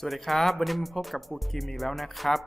สวัสดีครับ วันนี้มาพบกับครูกิมอีกแล้วนะครับ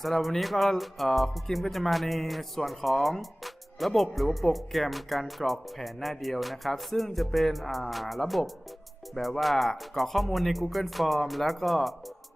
สำหรับวันนี้ก็ครูกิมก็จะมาในส่วนของระบบหรือว่าโปรแกรมการกรอกแผนหน้าเดียวนะครับ ซึ่งจะเป็นระบบแบบว่ากรอกข้อมูลใน Google Form แล้วก็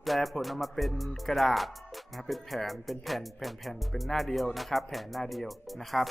แปลผลออกมาเป็นกระดาษนะครับเป็นแผนเป็นแผ่นแผ่นแผ่นเป็นหน้าเดียวนะครับ แผนหน้าเดียวนะครับ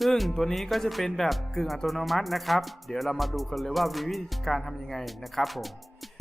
ซึ่งตัวนี้ก็จะเป็นแบบกึ่งอัตโนมัตินะครับ เดี๋ยวเรามาดูกันเลยว่าวิธีการทำยังไงนะครับผม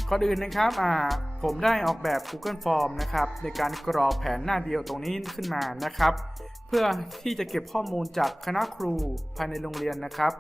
ก่อนอื่นนะครับผมได้ออกแบบ Google Form นะครับในการกรอกแผนหน้าเดียวตรงนี้ขึ้นมานะครับ เพื่อที่จะเก็บข้อมูลจากคณะครูภายในโรงเรียนนะครับ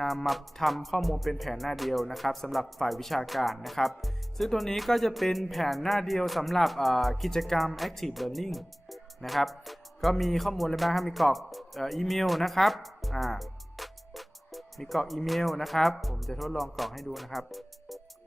นำมาทำข้อมูลเป็นแผนหน้าเดียวนะครับสำหรับฝ่ายวิชาการนะครับ ซึ่งตัวนี้ก็จะเป็นแผนหน้าเดียวสำหรับกิจกรรม Active Learning นะครับ ก็มีข้อมูลอะไรบ้างครับมีกรอกเอ่ออีเมลนะครับมีกรอกอีเมลนะครับ ผมจะทดลองกรอกให้ดูนะครับ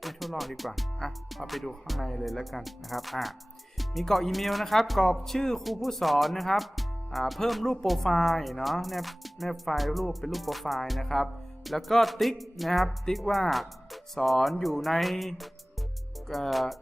ไม่ทดลองดีกว่าอะเอาไปดูข้างในเลยแล้วกันนะครับอะมีกรอกอีเมลนะครับกรอกชื่อครูผู้สอนนะครับอ่าเพิ่มรูปโปรไฟล์เนาะแนบแนบไฟล์รูปเป็นรูปโปรไฟล์นะครับ แล้วก็ติ๊กนะครับติ๊กว่าสอนอยู่ใน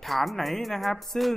ฐานไหนนะครับ ซึ่ง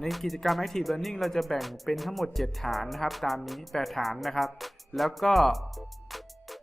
ในกิจกรรม Active Learning เราจะแบ่งเป็นทั้งหมด 7 ฐานนะครับ ตามนี้8ฐานนะครับ แล้วก็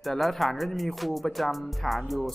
แต่ละฐานก็จะมีครูประจำฐานอยู่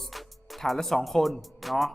ฐานละ 2 คนเนาะ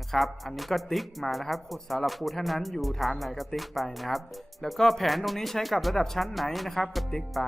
นะครับ อันนี้ก็ติ๊กมานะครับสำหรับครูท่านนั้นอยู่ฐานไหนก็ติ๊กไปนะครับ แล้วก็แผนตรงนี้ใช้กับระดับชั้นไหนนะครับก็ติ๊กไป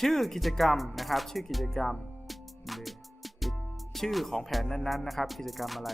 ชื่อกิจกรรมนะครับ ชื่อกิจกรรมชื่อของแผนนั้นๆนะครับ กิจกรรมอะไร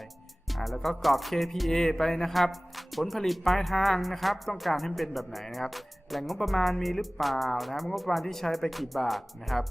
อ่าแล้วก็กรอก KPA ไปนะครับ ผลผลิตปลายทางนะครับ ต้องการให้เป็นแบบไหนนะครับ แหล่งงบประมาณมีหรือเปล่านะครับงบประมาณที่ใช้ไปกี่บาทนะครับ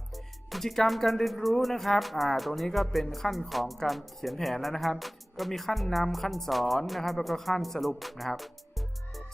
กิจกรรมการเรียนรู้นะครับ อ่า ตรงนี้ก็เป็นขั้นของการเขียนแผนแล้วนะครับ ก็มีขั้นนำขั้นสอนนะครับ แล้วก็ขั้นสรุปนะครับ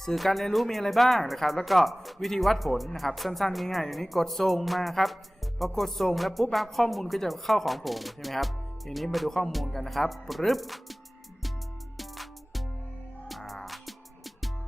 สื่อการเรียนรู้มีอะไรบ้างนะครับ แล้วก็วิธีวัดผลนะครับ สั้นๆ ง่ายๆอย่างนี้กดส่งมาครับพอกดส่งแล้วปุ๊บข้อมูลก็จะเข้าของผมใช่ไหมครับ ทีนี้มาดูข้อมูลกันนะครับปึ๊บ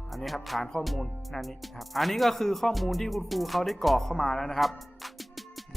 อันนี้ครับฐานข้อมูลนั่นนี้ครับ อันนี้ก็คือข้อมูลที่คุณครูเขาได้กรอกเข้ามาแล้วนะครับ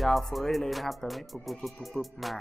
ยาวเฟ้ยเลยนะครับแบบนี้ปุ๊บปุ๊บปุ๊บปุ๊บปุ๊บมา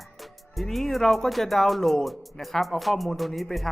ทีนี้เราก็จะดาวน์โหลดนะครับ เอาข้อมูลตรงนี้ไปท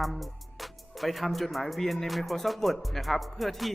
ำไปทำจดหมายเวียนใน Microsoft Word นะครับ เพื่อที่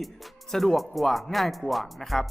สะดวกกว่าง่ายกว่านะครับ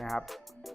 นะครับ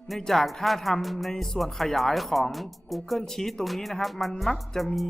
เนื่องจากถ้าทำในส่วนขยายของ Google Sheet ตรงนี้นะครับ มันมักจะมี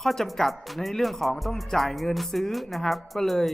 ข้อจำกัดในเรื่องของต้องจ่ายเงินซื้อนะครับ ก็เลย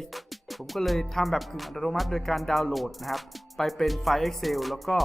ผมก็เลยทำแบบกึ่งอัตโนมัติโดยการดาวน์โหลดนะครับ ไปเป็นไฟล์ Excel แล้วก็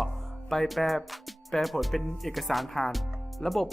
ไปแปล แปลผลเป็นเอกสารผ่านระบบ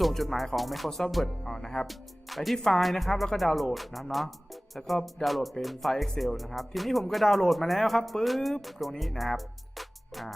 ส่งจดหมายของ Microsoft Word นะครับ ไปที่ไฟล์นะครับ แล้วก็ดาวน์โหลดนะครับเนาะ แล้วก็ดาวน์โหลดเป็นไฟล์ Excel นะครับ ทีนี้ผมก็ดาวน์โหลดมาแล้วครับปึ๊บ ตรงนี้นะครับอ่า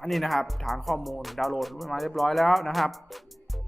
อันนี้นะครับ ฐานข้อมูลดาวน์โหลดมาเรียบร้อยแล้วนะครับ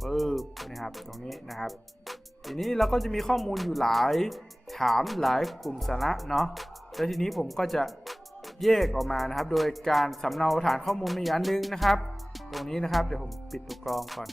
ปึ๊บนะครับ ตรงนี้นะครับ ทีนี้เราก็จะมีข้อมูลอยู่หลายฐานหลายกลุ่มสาระเนาะ แล้วทีนี้ผมก็จะ แยกออกมานะครับ โดยการสำเนาฐานข้อมูลมาอีกอันนึงนะครับ ตรงนี้นะครับเดี๋ยวผมปิดตัวกรองก่อน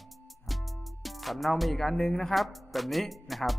สำเนามาอีกอันนึงนะครับ แบบนี้นะครับ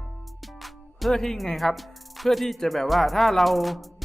เพื่อที่ไงครับ เพื่อที่จะแบบว่าถ้าเรา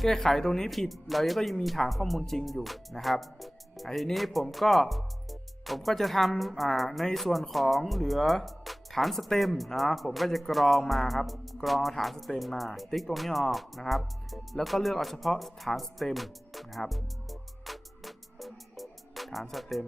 แก้ไขตรงนี้ผิด เราก็ยังมีฐานข้อมูลจริงอยู่นะครับทีนี้ผมก็ผมก็จะทำในส่วนของเหลือ ฐานสเต็มนะผมก็จะกรองมาครับ กรองฐานสเต็มมา ติ๊กตรงนี้ออกนะครับ แล้วก็เลือกเอาเฉพาะฐานสเต็มนะครับ ฐานสเต็ม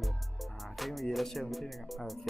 อ่าเทคโนโลยีและเชิงวิทยาการโอเค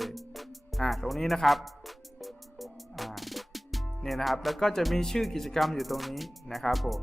อ่าตรงนี้นะครับอ่าเนี่ยนะครับ แล้วก็จะมีชื่อกิจกรรมอยู่ตรงนี้นะครับผม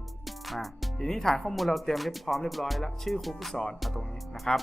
อ่าทีนี้ฐานข้อมูลเราเตรียมเรียบพร้อมเรียบร้อยแล้วชื่อครูผู้สอนเอาตรงนี้นะครับ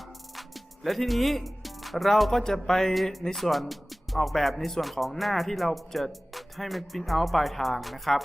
แล้วทีนี้เราก็จะไปในส่วน ออกแบบในส่วนของหน้าที่เราจะให้มันพิมพ์เอาปลายทางนะครับ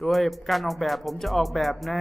โดยการออกแบบผมจะออกแบบใน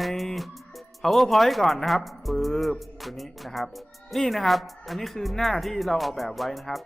powerpoint ก่อนนะครับปึ๊บตัวนี้นะครับ นี่นะครับ อันนี้คือหน้าที่เราออกแบบไว้นะครับ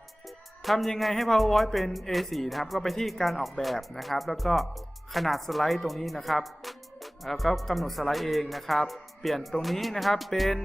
ทำยังไงให้ powerpoint เป็น A4 นะครับ ก็ไปที่การออกแบบนะครับ แล้วก็ขนาดสไลด์ตรงนี้นะครับ แล้วก็กำหนดสไลด์เองนะครับ เปลี่ยนตรงนี้นะครับเป็น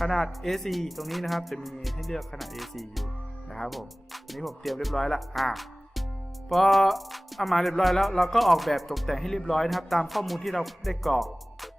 ขนาด A4 ตรงนี้นะครับ จะมีให้เลือกขนาด A4 อยู่นะครับผม นี้ผมเตรียมเรียบร้อยแล้วอ่าพอเอามาเรียบร้อยแล้ว เราก็ออกแบบตกแต่งให้เรียบร้อยนะครับ ตามข้อมูลที่เราได้กรอก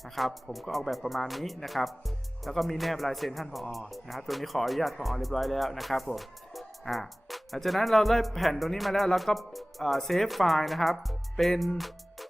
นะครับ ผมก็ออกแบบประมาณนี้นะครับ แล้วก็มีแนบลายเซ็นท่านผอนะครับ ตัวนี้ขออนุญาตผอเรียบร้อยแล้วนะครับผมอ่าหลังจากนั้นเราได้แผ่นตรงนี้มาแล้วเราก็เซฟไฟล์นะครับ เป็น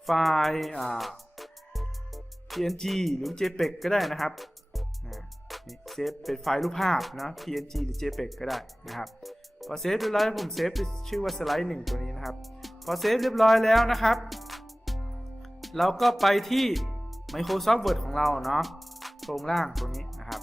ไฟล์ PNG หรือ JPEG ก็ได้นะครับนี่เซฟเป็นไฟล์รูปภาพนะ PNG หรือ JPEG ก็ได้นะครับ พอเซฟเรียบร้อยผมเซฟชื่อว่าสไลด์หนึ่งตัวนี้นะครับ พอเซฟเรียบร้อยแล้วนะครับ เราก็ไปที่ Microsoft Word ของเราเนาะตรงล่างตรงนี้นะครับ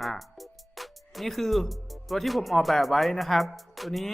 อ่านี่คือตัวที่ผมออกแบบไว้นะครับ ตัวนี้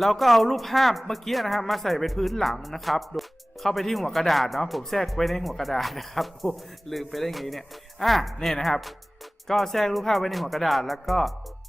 เราก็เอารูปภาพเมื่อกี้นะครับ มาใส่เป็นพื้นหลังนะครับโดยเข้าไปที่หัวกระดาษเนาะผมแทรกไว้ในหัวกระดาษนะครับโอ้ลืมไปได้ไงเนี่ยอะเนี่ยนะครับ ก็แทรกรูปภาพไว้ในหัวกระดาษ แล้วก็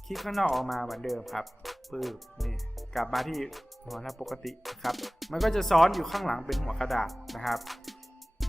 คลิกข้างนอกออกมาเหมือนเดิมครับปึ๊บนี่กลับมาที่หัวหน้าปกตินะครับ มันก็จะซ้อนอยู่ข้างหลังเป็นหัวกระดาษนะครับ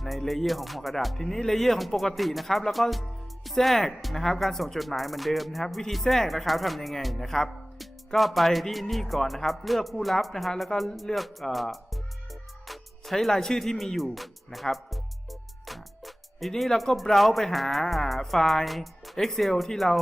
ในเลเยอร์ของหัวกระดาษ ทีนี้เลเยอร์ของปกตินะครับ แล้วก็แทรกนะครับการส่งจดหมายเหมือนเดิมนะครับ วิธีแทรกนะครับทำยังไงนะครับ ก็ไปที่นี่ก่อนนะครับ เลือกผู้รับนะครับแล้วก็เลือกอใช้รายชื่อที่มีอยู่นะครับ ทีนี้เราก็เบราว์ไปหาไฟล์ Excel ที่เรา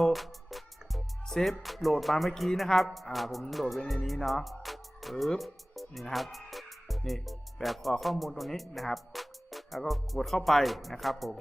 เซฟโหลดมาเมื่อกี้นะครับ อ่า ผมโหลดไว้ในนี้เนาะปึ๊บ นี่นะครับ นี่ แบบกรอข้อมูลตรงนี้นะครับ แล้วก็กดเข้าไปนะครับผม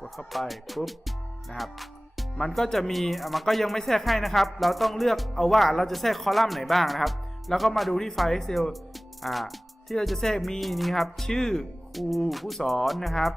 กดเข้าไปปุ๊บนะครับ มันก็จะมี มันก็ยังไม่แทรกให้นะครับ เราต้องเลือกเอาว่าเราจะแทรกคอลัมน์ไหนบ้างนะครับ แล้วก็มาดูที่ไฟล์ Excel อ่า ที่เราจะแทรกมีนี่ครับ ชื่อครูผู้สอนนะครับ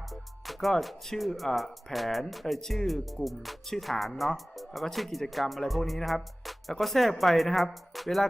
ก็ชื่ออแผนเอยชื่อกลุ่มชื่อฐานเนาะแล้วก็ชื่อกิจกรรมอะไรพวกนี้นะครับ แล้วก็แทรกไปนะครับ เวลา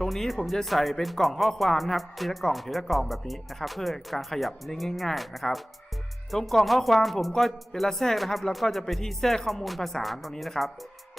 ตรงนี้ผมจะใส่เป็นกล่องข้อความนะครับทีละกล่องทีละกล่องแบบนี้นะครับ เพื่อการขยับได้ง่าย ๆนะครับ ตรงกล่องข้อความผมก็เวลาแทรกนะครับ แล้วก็จะไปที่แทรกข้อมูลภาษาตรงนี้นะครับ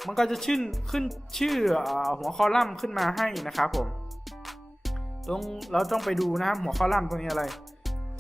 มันก็จะชื่นขึ้นชื่ออหัวคอลัมน์ขึ้นมาให้นะครับผมตรงเราต้องไปดูนะครับหัวคอลัมน์ตรงนี้อะไร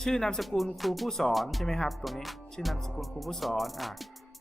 ชื่อนามสกุลครูผู้สอนใช่ไหมครับ ตัวนี้ชื่อนามสกุลครูผู้สอนอะ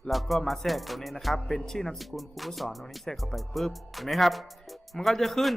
แล้วก็มาแทรกตัวนี้นะครับ เป็นชื่อนามสกุลครูผู้สอนตรงนี้แทรกเข้าไปปุ๊บเห็นไหมครับ มันก็จะขึ้น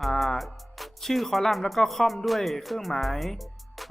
อ่าชื่อคอลัมน์แล้วก็ค่อมด้วยเครื่องหมาย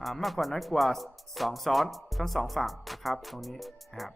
อ่ามากกว่าน้อยกว่า 2 ซ้อนทั้งสองฝั่งนะครับตรงนี้นะครับ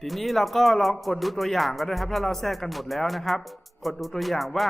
ทีนี้เราก็ลองกดดูตัวอย่างก็ได้ครับ ถ้าเราแทรกกันหมดแล้วนะครับ กดดูตัวอย่างว่า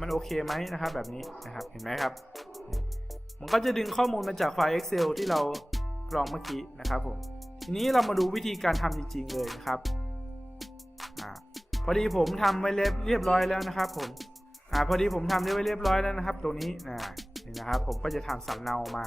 มันโอเคไหมนะครับ แบบนี้นะครับเห็นไหมครับ มันก็จะดึงข้อมูลมาจากไฟล์ Excel ที่เรากรองเมื่อกี้นะครับผม ทีนี้เรามาดูวิธีการทำจริง ๆ เลยนะครับอพอดีผมทำไว้เรียบร้อยแล้วนะครับผมอพอดีผมทำไว้เรียบร้อยแล้วนะครับตัวนี้นะนี่นะครับ ผมก็จะทำสำเนามา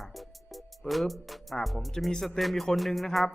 ปุ๊บอ่าผมจะมีสเต็มอีกคนนึงนะครับ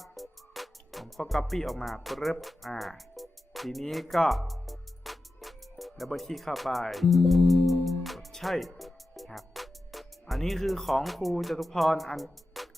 ผมก็ copy ออกมาปุ๊บอ่า ทีนี้ก็ดับเบิลคลิกเข้าไป ใช่ อันนี้คือของครูจตุพรอัน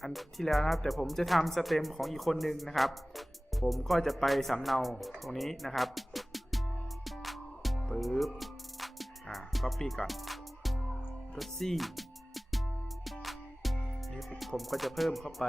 อันที่แล้วนะครับ แต่ผมจะทำสเต็มของอีกคนนึงนะครับ ผมก็จะไปสำเนาตรงนี้นะครับปึ๊บอ่า copy ก่อนลดซี่นี่ผมก็จะเพิ่มเข้าไป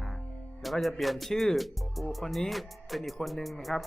อ่าแล้วก็จะเปลี่ยนชื่อครูคนนี้เป็นอีกคนนึงนะครับ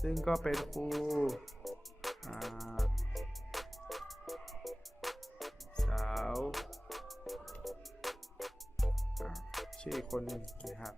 ซึ่งก็เป็นครูอ่าาชื่อีกคนหนึ่งนะครับ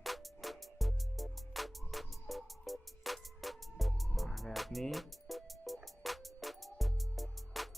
แบบนี้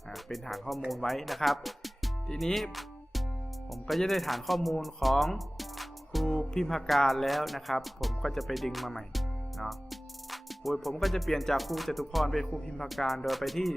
อ่าเป็นฐานข้อมูลไว้นะครับ ทีนี้ผมก็จะได้ฐานข้อมูลของครูพิมพาการแล้วนะครับ ผมก็จะไปดึงมาใหม่เนาะโดยผมก็จะเปลี่ยนจากครูจตุพรเป็นครูพิมพาการโดยไปที่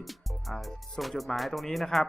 อ่าส่งจดหมายตรงนี้นะครับ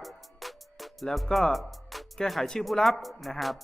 แล้วก็แก้ไขชื่อผู้รับนะครับ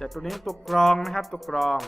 จากตัวนี้ตัวกรองนะครับตัวกรอง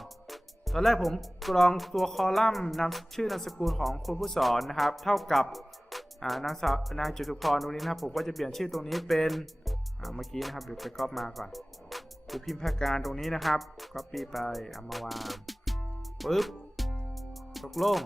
ตอนแรกผมกรองตัวคอลัมน์นามชื่อนามสกุลของครูผู้สอนนะครับ เท่ากับนางสาวนางจตุพรตรงนี้นะครับผมก็จะเปลี่ยนชื่อตรงนี้เป็นเมื่อกี้นะครับเดี๋ยวไปก๊อปมาก่อนครูพิมพ์ภาการตรงนี้นะครับก๊อปปี้ไปเอามาวางปึ๊บตกลง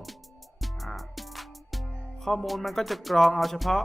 ข้อมูลมันก็จะกรองเอาเฉพาะ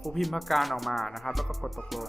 ครูพิมพ์ประการออกมานะครับ แล้วก็กดตกลง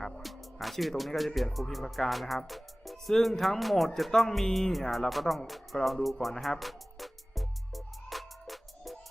ครับ หาชื่อตรงนี้ก็จะเปลี่ยนครูพิมพ์ประการนะครับ ซึ่งทั้งหมดจะต้องมีอ่าเราก็ต้องกรองดูก่อนนะครับ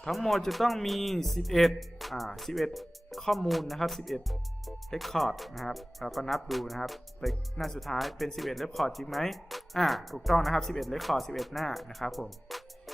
ทั้งหมดจะต้องมี 11อ่า11 ข้อมูลนะครับ 11 record นะครับเราก็นับดูนะครับไปหน้าสุดท้ายเป็น 11 record จริงไหมอ่าถูกต้องนะครับ 11 record 11 หน้านะครับผม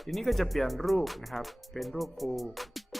ทีนี้ก็จะเปลี่ยนรูปนะครับ เป็นรูปครู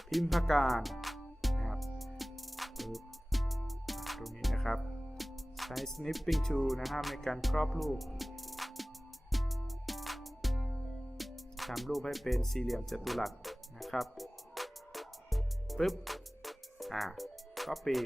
พิมพ์ประกา ช้ snipping tool นะครับในการครอบรูปทำรูปให้เป็นสี่เหลี่ยมจัตุรัสนะครับปึ๊บอ่า copy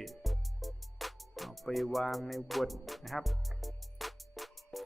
เอาไปวางใน Word นะครับ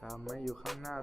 ทำให้อยู่ข้างหน้า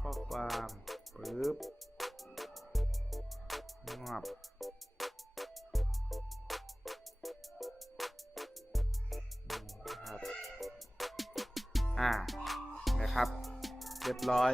ข้อความปึ๊บงอบ ร้อย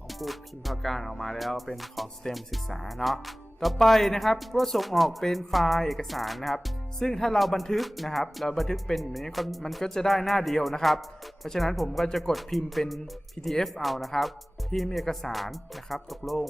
ของผู้พิมพ์พาการออกมาแล้วเป็นของ STEM ศึกษาเนาะต่อไปนะครับก็ส่งออกเป็นไฟล์เอกสารนะครับ ซึ่งถ้าเราบันทึกนะครับ เราบันทึกเป็นแบบนี้มันก็จะได้หน้าเดียวนะครับ เพราะฉะนั้นผมก็จะกดพิมพ์เป็น PDF เอานะครับ พิมพ์เอกสารนะครับ ตกลง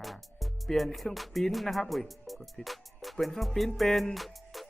อ่าเปลี่ยนเครื่องปริ้นนะครับอุ้ยกดผิดเปลี่ยนเครื่องปริ้นเป็น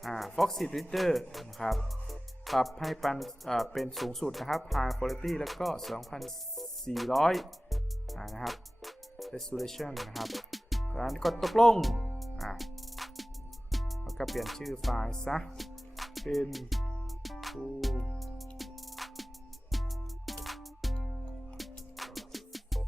อ่า Foxy Reader นะครับปรับให้ปันเป็นสูงสุดนะครับ High Quality แล้วก็2,400านะครับ Resolution นะครับจากนั้นกดตกลงอ่าแล้วก็เปลี่ยนชื่อไฟล์ซะ เป็นฟู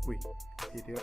อุ้ยทีเดียว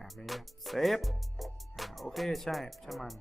อ่าไม่เซฟอ่าโอเค ใช่ใช่มัน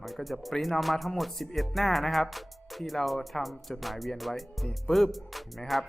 มันก็จะปริ้นเอามาทั้งหมด 11 หน้านะครับ ที่เราทำจดหมายเวียนไว้นี่ปุ๊บเห็นไหมครับ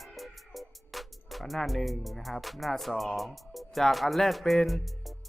หน้าหนึ่งนะครับ หน้า 2 จากอันแรกเป็น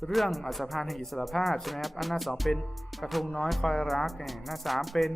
เรื่องอัศพานแห่งอิสรภาพใช่ไหมครับอันหน้า 2 เป็นกระทงน้อยคอยรักเนี่ยหน้า 3 เป็น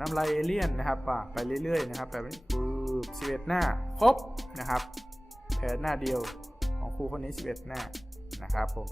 น้ำลายเอเลี่ยนนะครับไปเรื่อยๆนะครับแบบนี้ปุ๊บ11หน้าครบนะครับแผนหน้าเดียวของครูคนนี้ 11 หน้านะครับผม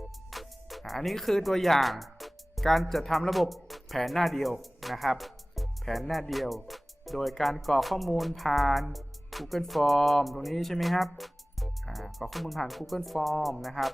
อันนี้คือตัวอย่างการจะทำระบบแผนหน้าเดียวนะครับ ผนหน้าเดียว โดยการกรอกข้อมูลผ่าน Google Form ตรงนี้ใช่ไหมครับกรอกข้อมูลผ่าน Google Form นะครับ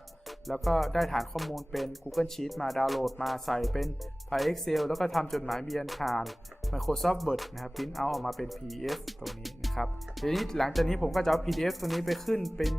แล้วก็ได้ฐานข้อมูลเป็น Google Sheet มาดาวน์โหลดมาใส่เป็นไฟล์ Excel แล้วก็ทำจดหมายเบียนผ่าน Microsoft Word นะครับ print out ออกมาเป็น PDF ตรงนี้นะครับทีนี้หลังจากนี้ผมก็จะเอา PDF ตัวนี้ไปขึ้นเป็น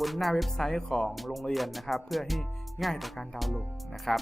บนหน้าเว็บไซต์ของโรงเรียนนะครับ เพื่อให้ง่ายต่อการดาวน์โหลดนะครับ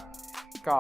ก็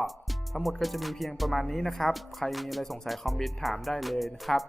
ทั้งหมดก็จะมีเพียงประมาณนี้นะครับ ใครมีอะไรสงสัยคอมเมนต์ถามได้เลยนะครับ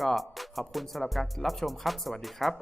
ก็ขอบคุณสำหรับการรับชมครับ สวัสดีครับ